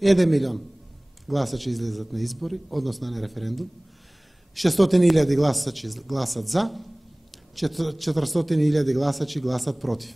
1 милион гласачи излезат на избори, односно на референдум, 600.000 гласачи гласат за, 400.000 гласачи гласат против.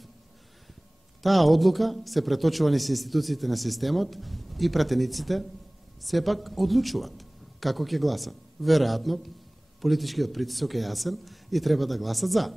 Таа одлука се преточува низ институциите на системот и пратениците сепак одлучуваат како ќе гласат. Веројатно, политичкиот притисок е јасен и треба да гласат за.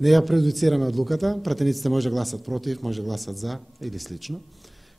Не ја предуцираме одлуката, пратениците може да гласат против, може да гласат за или слично.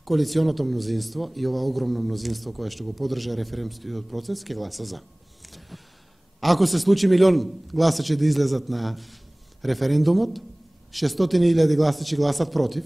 Коалиционото мнозинство и ова огромно мнозинство кое што го подржа референдумскиот процес ќе гласа за. Ако се случи милион гласачи да излезат на референдумот, 600.000 гласачи гласат против,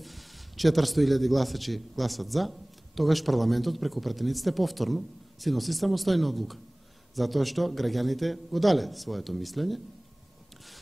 400.000 гласачи гласат за, тогаш парламентот преку претениците повторно си носи самостојна одлука. Затоа што граѓаните го дале своето мислење.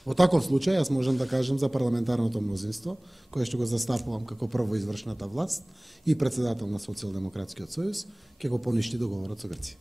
Во таков случај, јас можам да кажам за парламентарното мнозинство, кое што го застапувам како прво извршната власт и председател на Социјалдемократскиот сојуз, ќе го поништи договорот со Грција.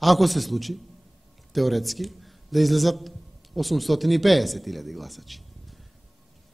Ако се случи, теоретски, да излезат 850.000 гласачи.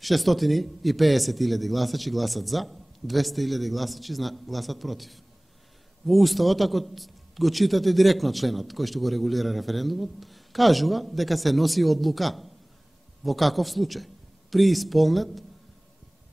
650.000 гласачи гласат за, 200.000 гласачи гласат против. Во Уставот, ако го читате директно членот кој што го регулира референдумот, кажува дека се носи одлука во каков случај. При исполнет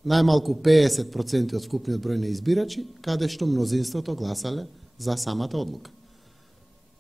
најмалку 50% од скупниот број на избирачи, каде што мнозинството гласале за самата одлука.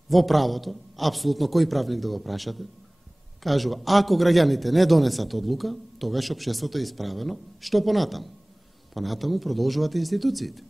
Во правото, апсолутно кој правник да го прашате, кажува, ако граѓаните не донесат одлука, тогаш општеството е исправено, што понатаму? Понатаму продолжуваат институциите.